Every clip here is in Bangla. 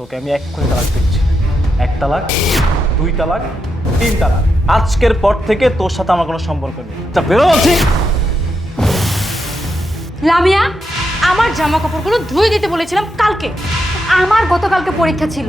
তোকে আমি এক্ষুনি তালাক দিচ্ছি। এক তালাক দুই তালাক তিন তালাক। আজকের পর থেকে তোর সাথে আমার কোনো সম্পর্ক নেই। তা বেরো বলছি। লামিয়া আমার জামা কাপড়গুলো ধুয়ে দিতে বলেছিলাম কালকে। আমার গতকালকে পরীক্ষা ছিল।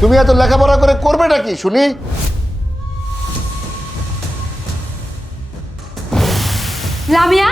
তুমি এত লেখাপড়া করে করবেটা কি শুনি? লামিয়া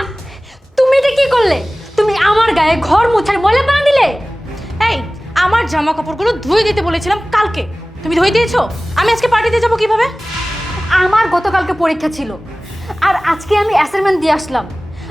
তুমি এটা কি করলে? তুমি আমার গায়ে ঘর মোছার ময়লা বানা দিলে? আমার জামা কাপড়গুলো ধুয়ে দিতে বলেছিলাম কালকে। তুমি ধুয়ে দিয়েছ? আমি আজকে পার্টিতে যাব কীভাবে? আমার গতকালকে পরীক্ষা ছিল। আর আজকে আমি অ্যাসাইনমেন্ট দিয়ে আসলাম।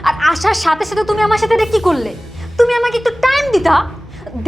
আর আসার সাথে সাথে তুমি আমার সাথে কি করলে? তুমি আমাকে একটু টাইম দিতা।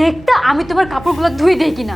দেখতা আমি তোমার কাপড়গুলো ধুয়ে দেই কিনা।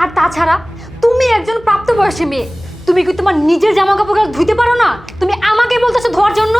আর তাছাড়া, তুমি একজন প্রাপ্তবয়সী মেয়ে। তুমি কি তোমার নিজের জামা কাপড়গুলো ধুইতে পারো না? তুমি আমাকে বলতেছো ধোয়ার জন্য?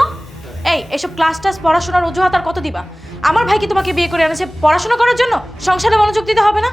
এই, এসব ক্লাস টাস পড়াশোনার অজুহাত আর কত দিবা? আমার ভাইকে তোমাকে বিয়ে করে আনেছে পড়াশোনা করার জন্য? সংসারে মনোযোগ দিতে হবে না?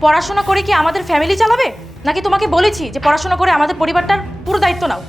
পড়াশোনা করে কি আমাদের ফ্যামিলি চালাবে? নাকি তোমাকে বলেছি যে পড়াশোনা করে আমাদের পরিবারটার পুরো দায়িত্ব নাও?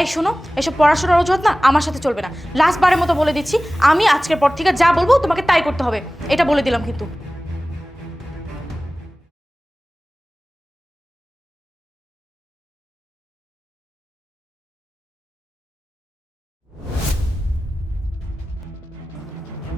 এই, শোনো, এসব পড়াশোনার অজুহাত না আমার সাথে চলবে না। লাস্ট বারের মতো বলে দিচ্ছি, আমি আজকের পর থেকে যা বলব তোমাকে তাই করতে হবে। এটা বলে দিলাম কিন্তু।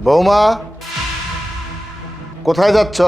বৌমা কোথায় যাচ্ছ?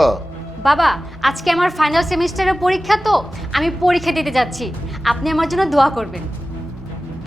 বাবা আজকে আমার ফাইনাল সেমিস্টারের পরীক্ষা তো আমি পরীক্ষা দিতে যাচ্ছি। আপনি আমার জন্য দোয়া করবেন।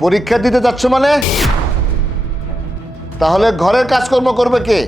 পরীক্ষা দিতে যাচ্ছ মানে? তাহলে ঘরের কাজকর্ম করবে কে?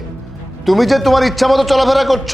তুমি যে তোমার ইচ্ছা মতো চলাফেরা করছ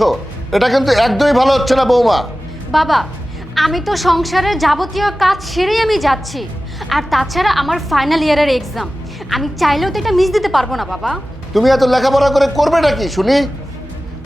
এটা কিন্তু একদমই ভালো হচ্ছে না বৌমা। বাবা আমি তো সংসারের যাবতীয় কাজ সেরেই আমি যাচ্ছি। আর তাছাড়া আমার ফাইনাল ইয়ারের এক্সাম আমি চাইলেও তো এটা মিস দিতে পারব না বাবা। তুমি এত লেখাপড়া করে করবেটা কি, শুনি?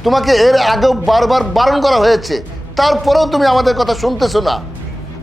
তোমাকে এর আগেও বারবার বারণ করা হয়েছে, তারপরেও তুমি আমাদের কথা শুনতেছো না।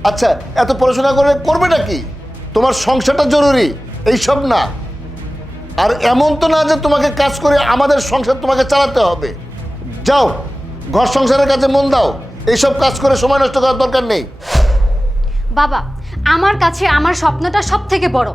আচ্ছা এত পড়াশোনা করে করবেটা কি? তোমার সংসারটা জরুরি, এইসব না। আর এমন তো না যে তোমাকে কাজ করে আমাদের সংসার তোমাকে চালাতে হবে। যাও, ঘর সংসারের কাছে মন দাও, এইসব কাজ করে সময় নষ্ট করার দরকার নেই। বাবা, আমার কাছে আমার স্বপ্নটা সব থেকে বড়।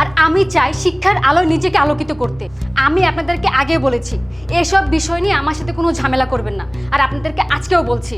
আর আমি চাই শিক্ষার আলোয় নিজেকে আলোকিত করতে। আমি আপনাদেরকে আগে বলেছি, এসব বিষয় নিয়ে আমার সাথে কোনো ঝামেলা করবেন না। আর আপনাদেরকে আজকেও বলছি।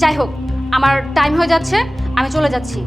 যাই হোক, আমার টাইম হয়ে যাচ্ছে, আমি চলে যাচ্ছি।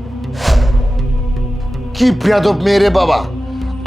কি বেয়াদব মেয়ে বাবা।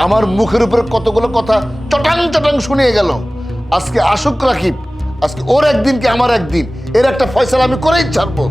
আমার মুখের উপরে কতগুলো কথা চটাং চটাং শুনিয়ে গেল। আজকে আসুক রাখিব আজকে ওর একদিন কি আমার একদিন, এর একটা ফয়সালা আমি করেই ছাড়বো।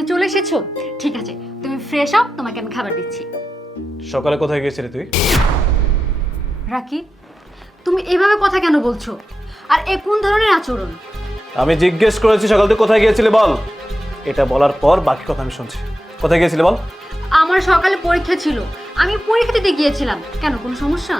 তুমি চলে এসেছ? ঠিক আছে তুমি ফ্রেশ হও তোমাকে আমি খাবার দিচ্ছি। সকালে কোথায় গিয়েছিলি তুই? রাকি তুমি এভাবে কথা কেন বলছো? আর এ কোন ধরনের আচরণ? আমি জিজ্ঞেস করেছি সকাল তুই কোথায় গিয়েছিলে বল। এটা বলার পর বাকি কথা আমি শুনছি। কোথায় গিয়েছিলে বল? আমার সকালে পরীক্ষা ছিল। আমি পরীক্ষা দিতে গিয়েছিলাম। কেন কোনো সমস্যা?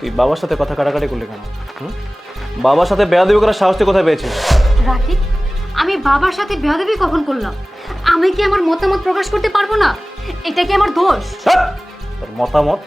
তুই বাবার সাথে কথা কাটাকাটি করলি কেন? হুম? বাবার সাথে বেয়াদবি করার সাহস তুই কোথায় পেয়েছিস? রাকিব আমি বাবার সাথে বেয়াদবি কখন করলাম? আমি কি আমার মতামত প্রকাশ করতে পারব না? এটা কি আমার দোষ? তোর মতামত।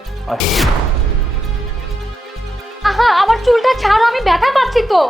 আহা আমার চুলটা ছাড়ো আমি ব্যথা পাচ্ছি তো।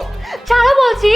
ছাড়ো বলছি।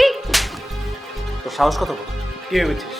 তোর সাহস কত বড়? কি ভেবেছিস?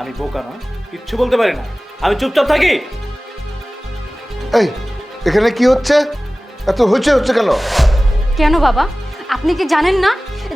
আমি বোকা না কিচ্ছু বলতে পারি না। আমি চুপচাপ থাকি। এই এখানে কি হচ্ছে? এত হচ্ছে হচ্ছে কেন? কেন বাবা? আপনি কি জানেন না?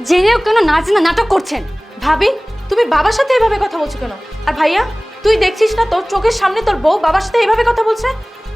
জেনেও কেন নাচ না নাটক করছেন? ভাবি তুমি বাবার সাথে এভাবে কথা বলছো কেন? আর ভাইয়া, তুই দেখছিস না তোর চোখের সামনে তোর বউ বাবার সাথে এভাবে কথা বলছে?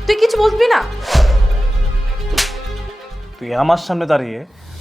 তুই কিছু বলবি না? তুই আমার সামনে দাঁড়িয়ে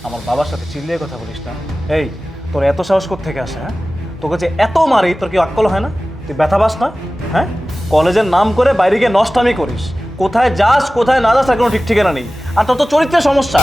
আমার বাবার সাথে চিল্লিয়ে কথা বলিস না। এই, তোর এত সাহস থেকে আসে হ্যাঁ? তোকে যে এত মারি, তোর কি অক্কল হয় না? তুই ব্যথা পাস না হ্যাঁ? কলেজের নাম করে বাইরে গিয়ে নষ্টামি করিস। কোথায় যাস, কোথায় না যাস কোনো ঠিক ঠিকানা নেই। আর তোর তো চরিত্রের সমস্যা।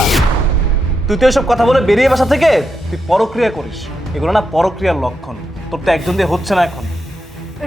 তুই তো এসব কথা বলে বেরিয়ে বাসা থেকে তুই পরক্রিয়া করিস। এগুলো না পরক্রিয়ার লক্ষণ। তোর তো একজন দিয়ে হচ্ছে না এখন।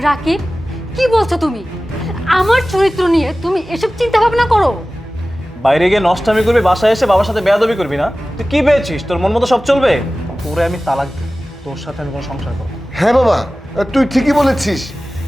রাকিব কি বলছো তুমি? আমার চরিত্র নিয়ে তুমি এসব চিন্তা ভাবনা করো। বাইরে গিয়ে নষ্টামি করবি বাসায় এসে বাবার সাথে বেয়াদবি করবি না? তুই কি পেয়েছিস? তোর মন মতো সব চলবে? তোরে আমি তালাক দিই তোর সাথে আমি কোনো সংসার করব হ্যাঁ বাবা তুই ঠিকই বলেছিস।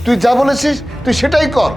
তুই যা বলেছিস তুই সেটাই কর।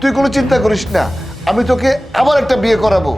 তুই কোনো চিন্তা করিস না। আমি তোকে আবার একটা বিয়ে করাবো।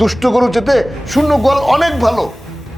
দুষ্ট গরু যেতে শূন্য গোয়াল অনেক ভালো।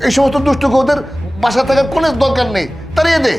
এই সমস্ত দুষ্ট গরুদের বাসা থাকার কোনো দরকার নেই। তাড়িয়ে দে।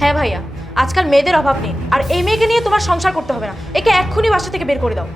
হ্যাঁ ভাইয়া আজকাল মেয়েদের অভাব নেই। আর এই মেয়েকে নিয়ে তোমার সংসার করতে হবে না। একে এক্ষুনি বাসা থেকে বের করে দাও।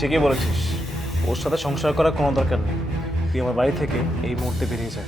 ঠিকই বলেছিস। ওর সাথে সংসার করার কোনো দরকার নেই। তুই আমার বাড়ি থেকে এই মুহূর্তে বেরিয়ে যা।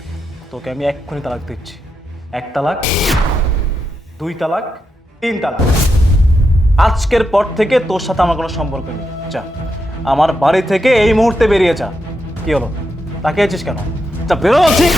তোকে আমি এক্ষুনি তালাক দিচ্ছি। এক তালাক দুই তালাক তিন তালাক। আজকের পর থেকে তোর সাথে আমার কোনো সম্পর্ক নেই। যা আমার বাড়ি থেকে এই মুহূর্তে বেরিয়ে যা। কি হলো? তাকিয়েছিস কেন? যা বেরো বলছি।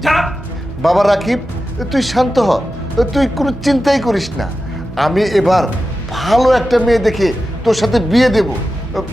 যা। বাবা রাকিব তুই শান্ত হ। তুই কোনো চিন্তাই করিস না। আমি এবার ভালো একটা মেয়ে দেখে তোর সাথে বিয়ে দেব।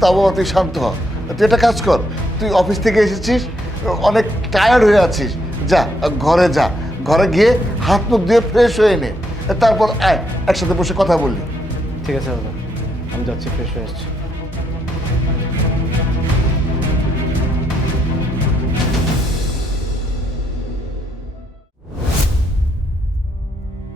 তা বাবা তুই শান্ত হ। তুই একটা কাজ কর, তুই অফিস থেকে এসেছিস অনেক টায়ার্ড হয়ে আছিস। যা, ঘরে যা। ঘরে গিয়ে হাত মুখ দিয়ে ফ্রেশ হয়ে নে। তারপর আয়, একসাথে বসে কথা বললি ঠিক আছে বাবা, আমি যাচ্ছি ফ্রেশ হয়ে এসছি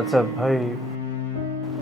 আচ্ছা ভাই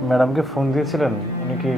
ম্যাডামকে ফোন দিয়েছিলেন উনি কি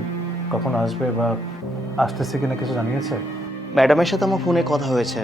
কখন আসবে বা আসতেছে কিনা কিছু জানিয়েছে? ম্যাডামের সাথে আমার ফোনে কথা হয়েছে।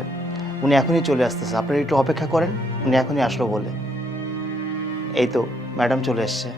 উনি এখনই চলে আসতেছে। আপনারা একটু অপেক্ষা করেন উনি এখনই আসলো বলে। এই তো ম্যাডাম চলে এসছে।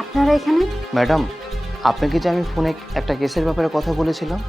আপনারা এখানে? ম্যাডাম আপনাকে যে আমি ফোনে একটা কেসের ব্যাপারে কথা বলেছিলাম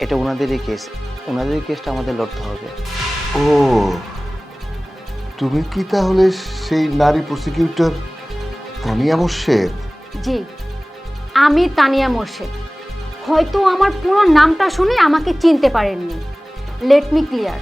এটা ওনাদেরই কেস। ওনাদেরই কেসটা আমাদের লড়তে হবে। ও তুমি কি তাহলে সেই নারী প্রসিকিউটর তানিয়া মোর্শেদ? জি আমি তানিয়া মোর্শেদ। হয়তো আমার পুরো নামটা শুনে আমাকে চিনতে পারেননি। লেট মি ক্লিয়ার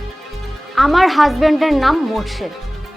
আমার হাজব্যান্ডের নাম মোর্শেদ।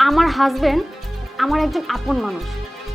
আমার হাজব্যান্ড আমার একজন আপন মানুষ।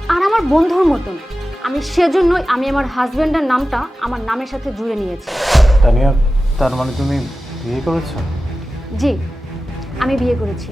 আর আমার বন্ধুর মতন। আমি সেজন্যই আমি আমার হাজব্যান্ডের নামটা আমার নামের সাথে জুড়ে নিয়েছি। তানিয়া তার মানে তুমি বিয়ে করেছ? জি আমি বিয়ে করেছি।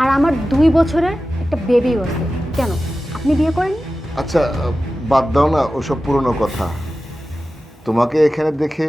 আর আমার দুই বছরের একটা বেবিও আছে। কেন? আপনি বিয়ে করেন আচ্ছা বাদ দাও না ওসব পুরনো কথা। তোমাকে এখানে দেখে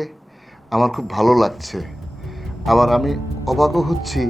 আমার খুব ভালো লাগছে। আবার আমি অবাকও হচ্ছি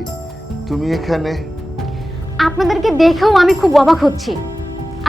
তুমি এখানে আপনাদেরকে দেখেও আমি খুব অবাক হচ্ছি।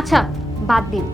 আচ্ছা বাদ দিন।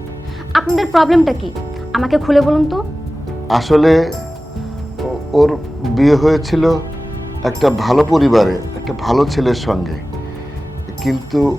আপনাদের প্রবলেমটা কি? আমাকে খুলে বলুন তো। আসলে ওর বিয়ে হয়েছিল একটা ভালো পরিবারে, একটা ভালো ছেলের সঙ্গে। কিন্তু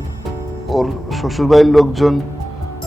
ওর শ্বশুরবাড়ির লোকজন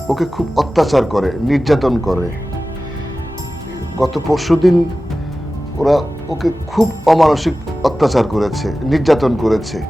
ওকে খুব অত্যাচার করে, নির্যাতন করে। গত পরশুদিন ওরা ওকে খুব অমানসিক অত্যাচার করেছে, নির্যাতন করেছে,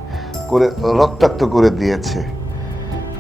করে রক্তাক্ত করে দিয়েছে।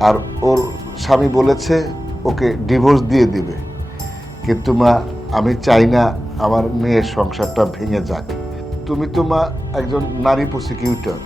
আর ওর স্বামী বলেছে ওকে ডিভোর্স দিয়ে দিবে। কিন্তু মা, আমি চাই না আমার মেয়ের সংসারটা ভেঙে যাক। তুমি তো মা একজন নারী প্রসিকিউটর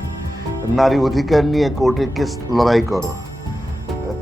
নারী অধিকার নিয়ে কোর্টে কেস লড়াই করো।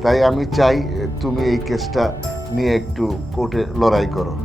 তাই আমি চাই তুমি এই কেসটা নিয়ে একটু কোর্টে লড়াই করো।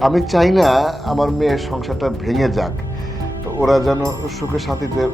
আমি চাই না আমার মেয়ের সংসারটা ভেঙে যাক। ওরা যেন সুখে শান্তিতে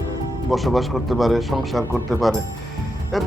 বসবাস করতে পারে, সংসার করতে পারে।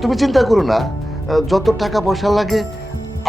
তুমি চিন্তা করো না। যত টাকা পয়সা লাগে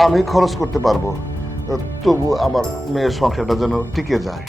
আমি খরচ করতে পারব। তবু আমার মেয়ের সংসারটা যেন টিকে যায়।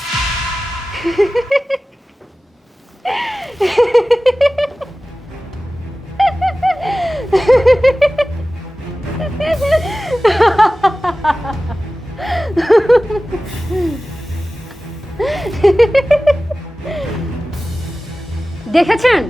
দেখেছেন?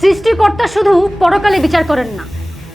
সৃষ্টিকর্তা শুধু পরকালে বিচার করেন না।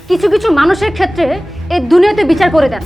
কিছু কিছু মানুষের ক্ষেত্রে এই দুনিয়াতে বিচার করে দেন।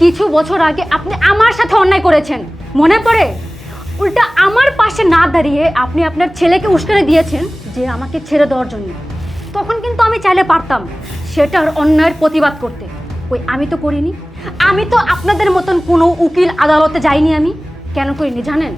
কিছু বছর আগে আপনি আমার সাথে অন্যায় করেছেন। মনে পড়ে? উল্টা আমার পাশে না দাঁড়িয়ে আপনি আপনার ছেলেকে উস্কানি দিয়েছেন যে আমাকে ছেড়ে দেওয়ার জন্য। তখন কিন্তু আমি চাইলে পারতাম সেটার অন্যায়ের প্রতিবাদ করতে। ওই আমি তো করিনি। আমি তো আপনাদের মতন কোনো উকিল আদালতে যাইনি আমি। কেন করিনি জানেন?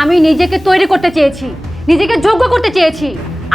আমি নিজেকে তৈরি করতে চেয়েছি, নিজেকে যোগ্য করতে চেয়েছি।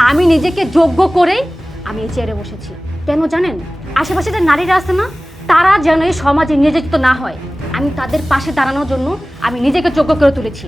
আমি নিজেকে যোগ্য করেই আমি এই চেয়ারে বসেছি। কেন জানেন? আশেপাশে যে নারীরা আছে না, তারা যেন এই সমাজে নির্যাতিত না হয়। আমি তাদের পাশে দাঁড়ানোর জন্য আমি নিজেকে যোগ্য করে তুলেছি।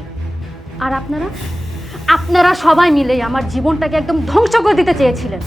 আর আপনারা? আপনারা সবাই মিলে আমার জীবনটাকে একদম ধ্বংস করে দিতে চেয়েছিলেন।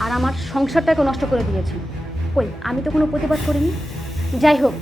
আর আমার সংসারটাকে নষ্ট করে দিয়েছেন। কই আমি তো কোনো প্রতিবাদ করিনি। যাই হোক,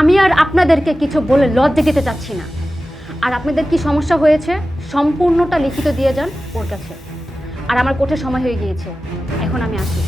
আমি আর আপনাদেরকে কিছু বলে লজ্জা দিতে চাচ্ছি না। আর আপনাদের কি সমস্যা হয়েছে, সম্পূর্ণটা লিখিত দিয়ে যান ওর কাছে। আর আমার কোর্টের সময় হয়ে গিয়েছে। এখন আমি আসি।